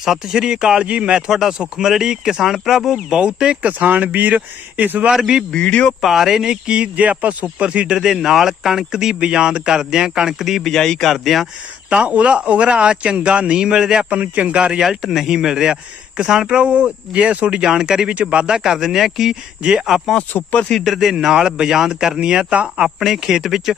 ਸਤਿ ਸ਼੍ਰੀ ਅਕਾਲ ਜੀ, ਮੈਂ ਤੁਹਾਡਾ ਸੁਖਮਲੜੀ ਕਿਸਾਨ ਪ੍ਰਭੂ, ਬਹੁਤੇ ਕਿਸਾਨ ਵੀਰ। ਇਸ ਵਾਰ ਵੀ ਵੀਡੀਓ ਪਾ ਰਹੇ ਨੇ ਕਿ ਜੇ ਆਪਾਂ ਸੁਪਰ ਸੀਡਰ ਦੇ ਨਾਲ ਕਣਕ ਦੀ ਬਿਜਾਂਦ ਕਰਦੇ ਆਂ ਕਣਕ ਦੀ ਬਿਜਾਈ ਕਰਦੇ ਆਂ ਤਾਂ ਉਹਦਾ ਉਗਰਾ ਚੰਗਾ ਨਹੀਂ ਮਿਲ ਰਿਹਾ, ਆਪਾਂ ਨੂੰ ਚੰਗਾ ਰਿਜ਼ਲਟ ਨਹੀਂ ਮਿਲ ਰਿਹਾ। ਕਿਸਾਨ ਭਰਾਵੋ, ਜੇ ਤੁਹਾਡੀ ਜਾਣਕਾਰੀ ਵਿੱਚ ਵਾਧਾ ਕਰ ਦਿੰਦੇ ਆ ਕਿ ਜੇ ਆਪਾਂ ਸੁਪਰ ਸੀਡਰ ਦੇ ਨਾਲ ਬਿਜਾਂਦ ਕਰਨੀ ਹੈ, ਤਾਂ ਆਪਣੇ ਖੇਤ ਵਿੱਚ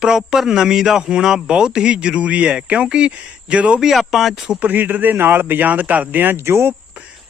ਪ੍ਰੋਪਰ ਨਮੀ ਦਾ ਹੋਣਾ ਬਹੁਤ ਹੀ ਜ਼ਰੂਰੀ ਹੈ। ਕਿਉਂਕਿ ਜਦੋਂ ਵੀ ਆਪਾਂ ਸੁਪਰ ਸੀਡਰ ਦੇ ਨਾਲ ਬਿਜਾਂਦ ਕਰਦੇ ਆ ਜੋ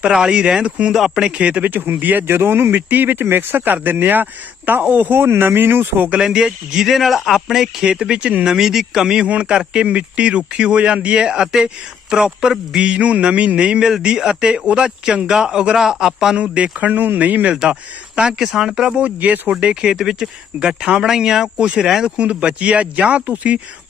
ਪਰਾਲੀ ਰਹਿੰਦ ਖੂੰਦ ਆਪਣੇ ਖੇਤ ਵਿੱਚ ਹੁੰਦੀ ਹੈ। ਜਦੋਂ ਉਹਨੂੰ ਮਿੱਟੀ ਵਿੱਚ ਮਿਕਸ ਕਰ ਦਿੰਨੇ ਆ ਤਾਂ ਉਹ ਨਮੀ ਨੂੰ ਸੋਕ ਲੈਂਦੀ ਹੈ, ਜਿਹਦੇ ਨਾਲ ਆਪਣੇ ਖੇਤ ਵਿੱਚ ਨਮੀ ਦੀ ਕਮੀ ਹੋਣ ਕਰਕੇ ਮਿੱਟੀ ਰੁੱਖੀ ਹੋ ਜਾਂਦੀ ਹੈ ਅਤੇ ਪ੍ਰੋਪਰ ਬੀਜ ਨੂੰ ਨਮੀ ਨਹੀਂ ਮਿਲਦੀ ਅਤੇ ਉਹਦਾ ਚੰਗਾ ਉਗਰਾ ਆਪਾਂ ਨੂੰ ਦੇਖਣ ਨੂੰ ਨਹੀਂ ਮਿਲਦਾ। ਤਾਂ ਕਿਸਾਨ ਪ੍ਰਭੂ, ਜੇ ਤੁਹਾਡੇ ਖੇਤ ਵਿੱਚ ਗੱਠਾਂ ਬਣਾਈਆਂ ਕੁਝ ਰਹਿੰਦ ਖੂੰਦ ਬਚੀ ਆ, ਜਾਂ ਤੁਸੀਂ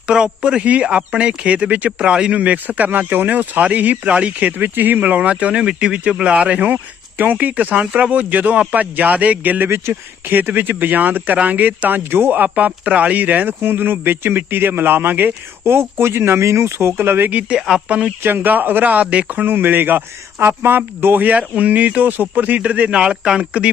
ਪ੍ਰੋਪਰ ਹੀ ਆਪਣੇ ਖੇਤ ਵਿੱਚ ਪਰਾਲੀ ਨੂੰ ਮਿਕਸ ਕਰਨਾ ਚਾਹੁੰਦੇ ਹੋ, ਸਾਰੀ ਹੀ ਪਰਾਲੀ ਖੇਤ ਵਿੱਚ ਹੀ ਮਿਲਾਉਣਾ ਚਾਹੁੰਦੇ ਹੋ, ਮਿੱਟੀ ਵਿੱਚ ਮਿਲਾ ਰਹੇ ਹੋ ਕਿਉਂਕਿ ਕਿਸਾਨ ਭਰਾਵੋ, ਜਦੋਂ ਆਪਾਂ ਜਿਆਦੇ ਗਿੱਲ ਵਿੱਚ, ਖੇਤ ਵਿੱਚ ਬਿਜਾਂਦ ਕਰਾਂਗੇ, ਤਾਂ ਜੋ ਆਪਾਂ ਪਰਾਲੀ, ਰਹਿੰਦ ਖੂੰਦ ਨੂੰ ਵਿੱਚ ਮਿੱਟੀ ਦੇ ਮਿਲਾਵਾਂਗੇ, ਉਹ ਕੁਝ ਨਮੀ ਨੂੰ ਸੋਕ ਲਵੇਗੀ ਤੇ ਆਪਾਂ ਨੂੰ ਚੰਗਾ ਉਗਰਾ ਦੇਖਣ ਨੂੰ ਮਿਲੇਗਾ। ਆਪਾਂ 2019 ਤੋਂ ਸੁਪਰ ਸੀਡਰ ਦੇ ਨਾਲ ਕਣਕ ਦੀ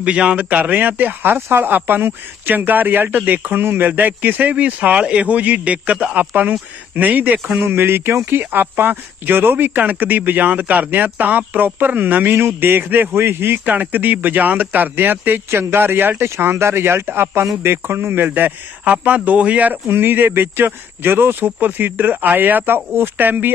ਬਿਜਾਂਦ ਕਰ ਰਹੇ ਹਾਂ ਤੇ ਹਰ ਸਾਲ ਆਪਾਂ ਨੂੰ ਚੰਗਾ ਰਿਜ਼ਲਟ ਦੇਖਣ ਨੂੰ ਮਿਲਦਾ ਹੈ। ਕਿਸੇ ਵੀ ਸਾਲ ਇਹੋ ਜੀ ਦਿੱਕਤ ਆਪਾਂ ਨੂੰ ਨਹੀਂ ਦੇਖਣ ਨੂੰ ਮਿਲੀ ਕਿਉਂਕਿ ਆਪਾਂ ਜਦੋਂ ਵੀ ਕਣਕ ਦੀ ਬਿਜਾਂਦ ਕਰਦੇ ਹਾਂ ਤਾਂ ਪ੍ਰੋਪਰ ਨਮੀ ਨੂੰ ਦੇਖਦੇ ਹੋਏ ਹੀ ਕਣਕ ਦੀ ਬਿਜਾਂਦ ਕਰਦੇ ਹਾਂ ਤੇ ਚੰਗਾ ਰਿਜ਼ਲਟ ਸ਼ਾਨਦਾਰ ਰਿਜ਼ਲਟ ਆਪਾਂ ਨੂੰ ਦੇਖਣ ਨੂੰ ਮਿਲਦਾ ਹੈ। ਆਪਾਂ 2019 ਦੇ ਵਿੱਚ ਜਦੋਂ ਸੁਪਰ ਸੀਡਰ ਆਏ ਆ ਤਾਂ ਉਸ ਟਾਈਮ ਵੀ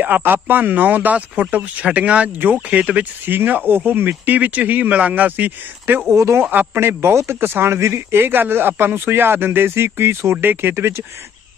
ਆਪਾਂ 9-10 ਫੁੱਟ ਛਟੀਆਂ ਜੋ ਖੇਤ ਵਿੱਚ ਸੀਗੀਆਂ, ਉਹ ਮਿੱਟੀ ਵਿੱਚ ਹੀ ਮਿਲਾਂਗਾ ਸੀ ਤੇ ਉਦੋਂ ਆਪਣੇ ਬਹੁਤ ਕਿਸਾਨ ਵੀਰ ਇਹ ਗੱਲ ਆਪਾਂ ਨੂੰ ਸੁਝਾਅ ਦਿੰਦੇ ਸੀ ਕਿ ਤੁਹਾਡੇ ਖੇਤ ਵਿੱਚ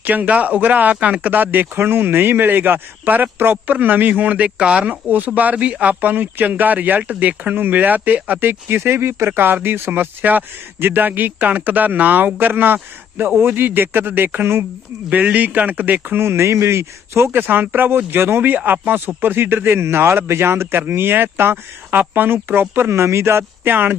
ਚੰਗਾ ਉਗਰਾ ਕਣਕ ਦਾ ਦੇਖਣ ਨੂੰ ਨਹੀਂ ਮਿਲੇਗਾ, ਪਰ ਪ੍ਰੋਪਰ ਨਵੀਂ ਹੋਣ ਦੇ ਕਾਰਨ ਉਸ ਵਾਰ ਵੀ ਆਪਾਂ ਨੂੰ ਚੰਗਾ ਰਿਜ਼ਲਟ ਦੇਖਣ ਨੂੰ ਮਿਲਿਆ ਤੇ ਅਤੇ ਕਿਸੇ ਵੀ ਪ੍ਰਕਾਰ ਦੀ ਸਮੱਸਿਆ ਜਿੱਦਾਂ ਕਿ ਕਣਕ ਦਾ ਨਾ ਉਗਰਨਾ ਤਾਂ ਉਹ ਜੀ ਦਿੱਕਤ ਦੇਖਣ ਨੂੰ ਬਿਲਡੀ ਕਣਕ ਦੇਖਣ ਨੂੰ ਨਹੀਂ ਮਿਲੀ। ਸੋ ਕਿਸਾਨ ਭਰਾਵੋ, ਜਦੋਂ ਵੀ ਆਪਾਂ ਸੁਪਰ ਸੀਡਰ ਦੇ ਨਾਲ ਬਿਜਾਂਦ ਕਰਨੀ ਹੈ, ਤਾਂ ਆਪਾਂ ਨੂੰ ਪ੍ਰੋਪਰ ਨਮੀ ਦਾ ਧਿਆਨ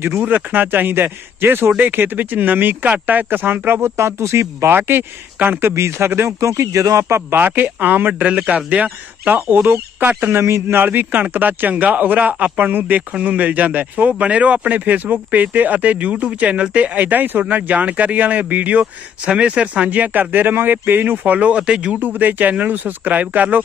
ਜ਼ਰੂਰ ਰੱਖਣਾ ਚਾਹੀਦਾ ਜੇ ਤੁਹਾਡੇ ਖੇਤ ਵਿੱਚ ਨਮੀ ਘੱਟ ਹੈ ਕਿਸਾਨ ਭਰਾਵੋ, ਤਾਂ ਤੁਸੀਂ ਬਾਹ ਕੇ ਕਣਕ ਬੀਜ ਸਕਦੇ ਹੋ, ਕਿਉਂਕਿ ਜਦੋਂ ਆਪਾਂ ਬਾਹ ਕੇ ਆਮ ਡਰਿਲ ਕਰਦੇ ਆ ਤਾਂ ਉਦੋਂ ਘੱਟ ਨਮੀ ਨਾਲ ਵੀ ਕਣਕ ਦਾ ਚੰਗਾ ਉਗਰਾ ਆਪਾਂ ਨੂੰ ਦੇਖਣ ਨੂੰ ਮਿਲ ਜਾਂਦਾ ਸੋ ਬਣੇ ਰਹੋ ਆਪਣੇ ਫੇਸਬੁੱਕ ਪੇਜ ਤੇ ਅਤੇ YouTube ਚੈਨਲ ਤੇ। ਐਦਾਂ ਹੀ ਤੁਹਾਡੇ ਨਾਲ ਜਾਣਕਾਰੀ ਵਾਲੀਆਂ ਵੀਡੀਓ ਸਮੇਂ ਸਿਰ ਸਾਂਝੀਆਂ ਕਰਦੇ ਰਵਾਂਗੇ। ਪੇਜ ਨੂੰ ਫੋਲੋ ਅਤੇ YouTube ਦੇ ਚੈਨਲ ਨੂੰ ਸਬਸਕ੍ਰਾਈਬ ਕਰ ਲਓ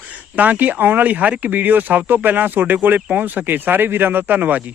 ਤਾਂ ਕਿ ਆਉਣ ਵਾਲੀ ਹਰ ਇੱਕ ਵੀਡੀਓ ਸਭ ਤੋਂ ਪਹਿਲਾਂ ਤੁਹਾਡੇ ਕੋਲੇ ਪਹੁੰਚ ਸਕੇ। ਸਾਰੇ ਵੀਰਾਂ ਦਾ ਧੰਨਵਾਦ ਜੀ।